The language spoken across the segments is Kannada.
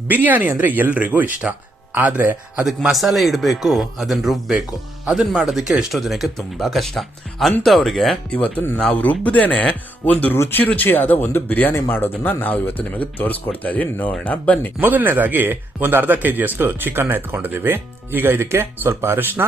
ಬಿರಿಯಾನಿ ಅಂದ್ರೆ ಎಲ್ರಿಗೂ ಇಷ್ಟ. ಆದ್ರೆ ಅದಕ್ಕೆ ಮಸಾಲೆ ಇಡಬೇಕು, ಅದನ್ನ ರುಬ್ಬಬೇಕು ಅದನ್ನ ಮಾಡೋದಕ್ಕೆ ಎಷ್ಟೋ ಜನಕ್ಕೆ ತುಂಬಾ ಕಷ್ಟ. ಅಂಥವ್ರಿಗೆ ಇವತ್ತು ನಾವು ರುಬ್ಬದೇನೆ ಒಂದು ರುಚಿ ರುಚಿಯಾದ ಒಂದು ಬಿರಿಯಾನಿ ಮಾಡೋದನ್ನ ನಾವು ಇವತ್ತು ನಿಮಗೆ ತೋರಿಸ್ಕೊಡ್ತಾ ಇದೀವಿ. ನೋಡೋಣ, ಬನ್ನಿ. ಮೊದಲನೇದಾಗಿ ಒಂದು ಅರ್ಧ ಕೆ ಜಿಯಷ್ಟು ಚಿಕನ್ ಎತ್ಕೊಂಡಿದೀವಿ ಈಗ ಇದಕ್ಕೆ ಸ್ವಲ್ಪ ಅರಿಶಿನ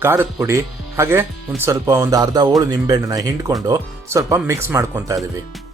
ಖಾರದ ಪುಡಿ, ಹಾಗೆ ಒಂದು ಸ್ವಲ್ಪ ಒಂದು ಅರ್ಧ ಹೋಳು ನಿಂಬೆಹಣ್ಣನ್ನ ಹಿಂಡ್ಕೊಂಡು ಸ್ವಲ್ಪ ಮಿಕ್ಸ್ ಮಾಡ್ಕೊತಾ ಇದೀವಿ.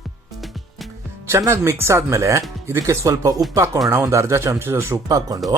ಚೆನ್ನಾಗಿ ಮಿಕ್ಸ್ ಆದಮೇಲೆ ಇದಕ್ಕೆ ಸ್ವಲ್ಪ ಉಪ್ಪು ಹಾಕೋಣ ಒಂದು ಅರ್ಧ ಚಮಚದಷ್ಟು ಉಪ್ಪು ಹಾಕ್ಕೊಂಡು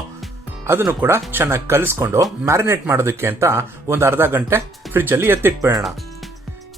ಅದನ್ನು ಕೂಡ ಚೆನ್ನಾಗಿ ಕಲಿಸ್ಕೊಂಡು ಮ್ಯಾರಿನೇಟ್ ಮಾಡೋದಕ್ಕೆ ಅಂತ ಒಂದು ಅರ್ಧ ಗಂಟೆ ಫ್ರಿಜ್ ಅಲ್ಲಿ ಎತ್ತಿಟ್ಬಿಡೋಣ.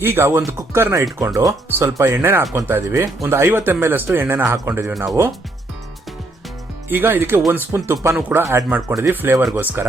ಈಗ ಒಂದು ಕುಕ್ಕರ್ನ ಇಟ್ಕೊಂಡು ಸ್ವಲ್ಪ ಎಣ್ಣೆನ ಹಾಕೊಂತಾ ಇದೀವಿ. ಒಂದು ಐವತ್ತು ಎಂ ಎಲ್ ಅಷ್ಟು ಎಣ್ಣೆನ ಹಾಕೊಂಡಿದೀವಿ ನಾವು. ಈಗ ಇದಕ್ಕೆ ಒಂದು ಸ್ಪೂನ್ ತುಪ್ಪನೂ ಕೂಡ ಆಡ್ ಮಾಡ್ಕೊಂಡಿದೀವಿ ಫ್ಲೇವರ್ಗೋಸ್ಕರ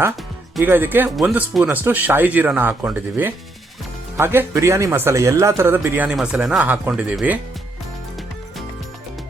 ಈಗ ಇದಕ್ಕೆ ಒಂದು ಸ್ಪೂನ್ ಅಷ್ಟು ಶಾಯಿ ಜೀರಾನ ಹಾಕೊಂಡಿದೀವಿ. ಹಾಗೆ ಬಿರಿಯಾನಿ ಮಸಾಲೆ, ಎಲ್ಲಾ ತರದ ಬಿರಿಯಾನಿ ಮಸಾಲೆನ ಹಾಕೊಂಡಿದೀವಿ.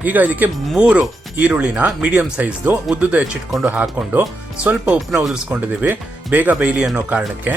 ಈಗ ಇದಕ್ಕೆ ಮೂರು ಈರುಳ್ಳಿನ ಮೀಡಿಯಂ ಸೈಜ್ದು ಉದ್ದುದ ಹೆಚ್ಚಿಟ್ಕೊಂಡು ಹಾಕೊಂಡು ಸ್ವಲ್ಪ ಉಪ್ಪನ್ನ ಉದುರಿಸ್ಕೊಂಡಿದ್ದೀವಿ. ಬೇಗ ಬೇಯ್ಲಿ ಅನ್ನೋ ಕಾರಣಕ್ಕೆ.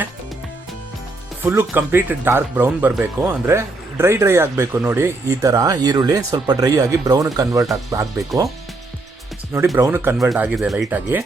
ಫುಲ್ಲು ಕಂಪ್ಲೀಟ್ ಡಾರ್ಕ್ ಬ್ರೌನ್ ಬರಬೇಕು. ಅಂದ್ರೆ ಡ್ರೈ ಡ್ರೈ ಆಗಬೇಕು. ನೋಡಿ, ಈ ತರ ಈರುಳ್ಳಿ ಸ್ವಲ್ಪ ಡ್ರೈ ಆಗಿ ಬ್ರೌನ್ ಕನ್ವರ್ಟ್ ಆಗಬೇಕು. ನೋಡಿ ಬ್ರೌನ್ ಕನ್ವರ್ಟ್ ಆಗಿದೆ ಲೈಟ್ ಆಗಿ.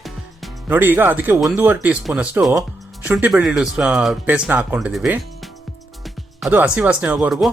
ನೋಡಿ, ಈಗ ಅದಕ್ಕೆ ಒಂದೂವರೆ ಟೀ ಸ್ಪೂನ್ ಅಷ್ಟು ಶುಂಠಿ ಬೆಳ್ಳುಳ್ಳಿ ಪೇಸ್ಟ್ನ ಹಾಕ್ಕೊಂಡಿದ್ದೀವಿ ಅದು ಹಸಿ ವಾಸನೆ ಹೋಗೋವರೆಗೂ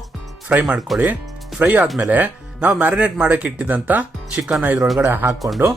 ಫ್ರೈ ಮಾಡ್ಕೊಳ್ಳಿ. ಫ್ರೈ ಆದ್ಮೇಲೆ ನಾವು ಮ್ಯಾರಿನೇಟ್ ಮಾಡಕ್ಕೆ ಇಟ್ಟಿದ್ದಂಥ ಚಿಕನ್ ಇದರೊಳಗಡೆ ಹಾಕೊಂಡು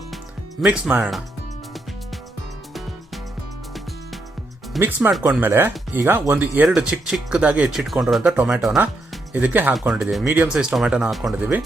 ಮಿಕ್ಸ್ ಮಾಡೋಣ. ಮಿಕ್ಸ್ ಮಾಡ್ಕೊಂಡ್ಮೇಲೆ ಈಗ ಒಂದು ಎರಡು ಚಿಕ್ಕ ಚಿಕ್ಕದಾಗಿ ಹೆಚ್ಚಿಟ್ಕೊಂಡಿರುವಂತ ಟೊಮೆಟೊನ ಇದಕ್ಕೆ ಹಾಕ್ಕೊಂಡಿದ್ದೀವಿ ಮೀಡಿಯಂ ಸೈಜ್ ಟೊಮೆಟೊನ ಹಾಕೊಂಡಿದೀವಿ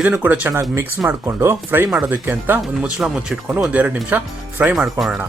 ಇದನ್ನು ಕೂಡ ಚೆನ್ನಾಗಿ ಮಿಕ್ಸ್ ಮಾಡಿಕೊಂಡು ಫ್ರೈ ಮಾಡೋದಕ್ಕೆ ಅಂತ ಒಂದು ಮುಚ್ಚಳ ಮುಚ್ಚಿಟ್ಕೊಂಡು ಒಂದು ಎರಡು ನಿಮಿಷ ಫ್ರೈ ಮಾಡ್ಕೊಳ್ಳೋಣ.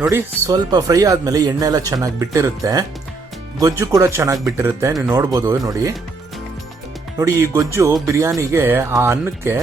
ನೋಡಿ, ಸ್ವಲ್ಪ ಫ್ರೈ ಆದ್ಮೇಲೆ ಎಣ್ಣೆ ಎಲ್ಲ ಚೆನ್ನಾಗಿ ಬಿಟ್ಟಿರುತ್ತೆ. ಗೊಜ್ಜು ಕೂಡ ಚೆನ್ನಾಗಿ ಬಿಟ್ಟಿರುತ್ತೆ. ನೀವು ನೋಡ್ಬೋದು, ನೋಡಿ. ನೋಡಿ, ಈ ಗೊಜ್ಜು ಬಿರಿಯಾನಿಗೆ ಆ ಅನ್ನಕ್ಕೆ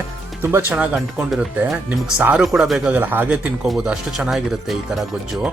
ತುಂಬಾ ಚೆನ್ನಾಗಿ ಅಂಟ್ಕೊಂಡಿರುತ್ತೆ. ನಿಮ್ಗೆ ಸಾರು ಕೂಡ ಬೇಕಾಗಲ್ಲ, ಹಾಗೆ ತಿನ್ಕೋಬಹುದು ಅಷ್ಟು ಚೆನ್ನಾಗಿರುತ್ತೆ ಈ ತರ ಗೊಜ್ಜು.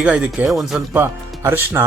ಈಗ ಇದಕ್ಕೆ ಒಂದ್ ಸ್ವಲ್ಪ ಅರಿಶಿನ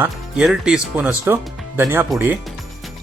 ಎರಡು ಟೀ ಸ್ಪೂನ್ ಅಷ್ಟು ಧನಿಯಾ ಪುಡಿ,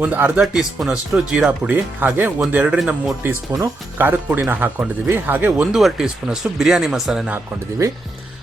ಒಂದು ಅರ್ಧ ಟೀ ಸ್ಪೂನ್ ಅಷ್ಟು ಜೀರಾ ಪುಡಿ, ಹಾಗೆ ಒಂದೆರಡರಿಂದ ಮೂರು ಟೀ ಸ್ಪೂನು ಖಾರದ ಪುಡಿನ ಹಾಕೊಂಡಿದೀವಿ. ಹಾಗೆ ಒಂದೂವರೆ ಟೀ ಸ್ಪೂನ್ ಅಷ್ಟು ಬಿರಿಯಾನಿ ಮಸಾಲೆನ ಹಾಕೊಂಡಿದೀವಿ.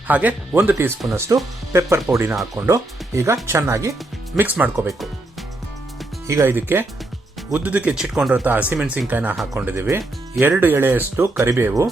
ಹಾಗೆ ಒಂದು ಟೀ ಸ್ಪೂನ್ ಅಷ್ಟು ಪೆಪ್ಪರ್ ಪುಡಿನ ಹಾಕೊಂಡು ಈಗ ಚೆನ್ನಾಗಿ ಮಿಕ್ಸ್ ಮಾಡ್ಕೋಬೇಕು. ಈಗ ಇದಕ್ಕೆ ಉದ್ದುದಕ್ಕೆ ಹೆಚ್ಚಿಟ್ಕೊಂಡಿರೋ ಹಸಿಮೆಣಸಿನ್ಕಾಯಿನ ಹಾಕೊಂಡಿದೀವಿ ಎರಡು ಎಳೆಯಷ್ಟು ಕರಿಬೇವು,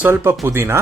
ಸ್ವಲ್ಪ ಪುದೀನ,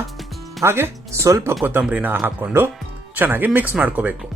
ಹಾಗೆ ಸ್ವಲ್ಪ ಕೊತ್ತಂಬರಿನ ಹಾಕೊಂಡು ಚೆನ್ನಾಗಿ ಮಿಕ್ಸ್ ಮಾಡ್ಕೋಬೇಕು.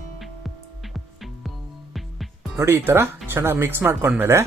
ನೋಡಿ, ಈ ತರ ಚೆನ್ನಾಗಿ ಮಿಕ್ಸ್ ಮಾಡ್ಕೊಂಡ್ಮೇಲೆ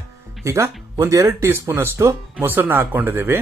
ಈಗ ಒಂದೆರಡು ಟೀ ಸ್ಪೂನ್ ಅಷ್ಟು ಮೊಸರನ್ನ ಹಾಕೊಂಡಿದೀವಿ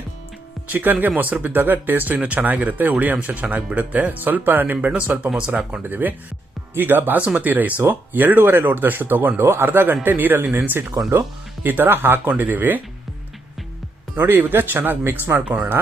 ಚಿಕನ್ಗೆ ಮೊಸರು ಬಿದ್ದಾಗ ಟೇಸ್ಟ್ ಇನ್ನು ಚೆನ್ನಾಗಿರುತ್ತೆ, ಹುಳಿ ಅಂಶ ಚೆನ್ನಾಗಿ ಬಿಡುತ್ತೆ. ಸ್ವಲ್ಪ ನಿಂಬೆಹಣ್ಣು, ಸ್ವಲ್ಪ ಮೊಸರು ಹಾಕೊಂಡಿದೀವಿ ಈಗ ಬಾಸುಮತಿ ರೈಸು ಎರಡೂವರೆ ಲೋಟದಷ್ಟು ತಗೊಂಡು ಅರ್ಧ ಗಂಟೆ ನೀರಲ್ಲಿ ನೆನೆಸಿಟ್ಕೊಂಡು ಈ ತರ ಹಾಕೊಂಡಿದೀವಿ. ನೋಡಿ ಈಗ ಚೆನ್ನಾಗಿ ಮಿಕ್ಸ್ ಮಾಡ್ಕೊಳ್ಳೋಣ.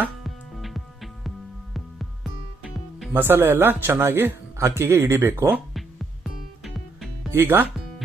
ಮಸಾಲೆ ಎಲ್ಲ ಚೆನ್ನಾಗಿ ಅಕ್ಕಿಗೆ ಹಿಡಿಬೇಕು. ಈಗ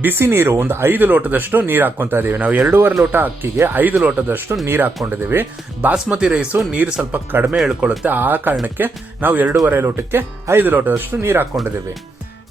ಬಿಸಿ ನೀರು ಒಂದು ಐದು ಲೋಟದಷ್ಟು ನೀರು ಹಾಕೊಂತ ಇದ್ದೀವಿ ನಾವು ಎರಡೂವರೆ ಲೋಟ ಅಕ್ಕಿಗೆ ಐದು ಲೋಟದಷ್ಟು ನೀರು ಹಾಕೊಂಡಿದೀವಿ ಬಾಸ್ಮತಿ ರೈಸು ನೀರು ಸ್ವಲ್ಪ ಕಡಿಮೆ ಎಳ್ಕೊಳ್ಳುತ್ತೆ ಆ ಕಾರಣಕ್ಕೆ ನಾವು ಎರಡೂವರೆ ಲೋಟಕ್ಕೆ ಐದು ಲೋಟದಷ್ಟು ನೀರು ಹಾಕೊಂಡಿದೀವಿ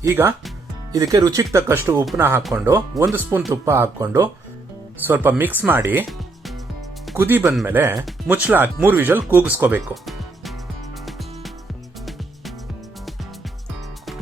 ಈಗ ಇದಕ್ಕೆ ರುಚಿಗೆ ತಕ್ಕಷ್ಟು ಉಪ್ಪನ್ನ ಹಾಕ್ಕೊಂಡು ಒಂದು ಸ್ಪೂನ್ ತುಪ್ಪ ಹಾಕ್ಕೊಂಡು ಸ್ವಲ್ಪ ಮಿಕ್ಸ್ ಮಾಡಿ, ಕುದಿ ಬಂದ್ಮೇಲೆ ಮುಚ್ಚಳ ಹಾಕಿ, ಮೂರು ವಿಜಲ್ ಕೂಗಿಸ್ಕೋಬೇಕು.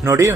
ನೋಡಿ,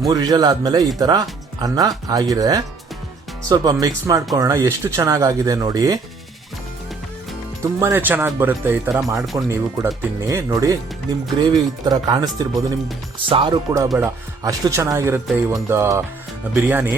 ಮೂರು ವಿಜಲ್ ಆದ್ಮೇಲೆ ಈ ತರ ಅನ್ನ ಆಗಿದೆ. ಸ್ವಲ್ಪ ಮಿಕ್ಸ್ ಮಾಡ್ಕೊಳ್ಳೋಣ, ಎಷ್ಟು ಚೆನ್ನಾಗಾಗಿದೆ ನೋಡಿ. ತುಂಬಾನೇ ಚೆನ್ನಾಗಿ ಬರುತ್ತೆ ಈ ತರ ಮಾಡ್ಕೊಂಡು ನೀವು ಕೂಡ ತಿನ್ನಿ. ನೋಡಿ ನಿಮ್ಮ ಗ್ರೇವಿ ಈ ತರ ಕಾಣಿಸ್ತಿರ್ಬೋದು. ನಿಮ್ ಸಾರು ಕೂಡ ಬೇಡ. ಅಷ್ಟು ಚೆನ್ನಾಗಿರುತ್ತೆ ಈ ಒಂದು ಬಿರಿಯಾನಿ.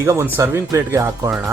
ಈಗ ಒಂದು ಸರ್ವಿಂಗ್ ಪ್ಲೇಟ್ಗೆ ಹಾಕೋಣ.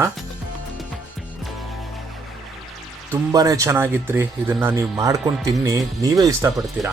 ತುಂಬಾನೇ ಚೆನ್ನಾಗಿತ್ರಿ. ಇದನ್ನ ನೀವು ಮಾಡ್ಕೊಂಡು ತಿನ್ನಿ. ನೀವೇ ಇಷ್ಟಪಡ್ತೀರಾ?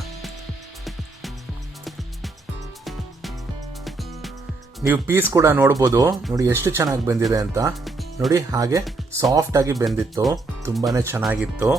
ನೀವು ಪೀಸ್ ಕೂಡ ನೋಡ್ಬೋದು. ನೋಡಿ, ಎಷ್ಟು ಚೆನ್ನಾಗಿ ಬಂದಿದೆ ಅಂತ. ನೋಡಿ, ಹಾಗೆ ಸಾಫ್ಟ್ ಆಗಿ ಬೆಂದಿತ್ತು, ತುಂಬಾನೇ ಚೆನ್ನಾಗಿತ್ತು.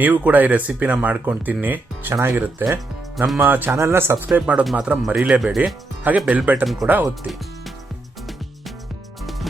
ನೀವು ಕೂಡ ಈ ರೆಸಿಪಿನ ಮಾಡ್ಕೊಂಡು ತಿನ್ನಿ, ಚೆನ್ನಾಗಿರುತ್ತೆ. ನಮ್ಮ ಚಾನೆಲ್ನ ಸಬ್ಸ್ಕ್ರೈಬ್ ಮಾಡೋದು ಮಾತ್ರ ಮರೀಲೇಬೇಡಿ. ಹಾಗೆ ಬೆಲ್ ಬಟನ್ ಕೂಡ ಒತ್ತಿ.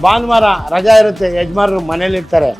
ಭಾನುವಾರ ರಜಾ ಇರುತ್ತೆ, ಯಜಮಾನರು ಮನೇಲಿ ಇರ್ತಾರೆ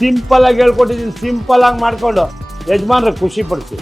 ಸಿಂಪಲ್ ಆಗಿ ಹೇಳ್ಕೊಟ್ಟಿದ್ದೀನಿ ಸಿಂಪಲ್ ಆಗಿ ಮಾಡಿಕೊಂಡು ಯಜಮಾನರು ಖುಷಿ ಪಡಿಸಿ.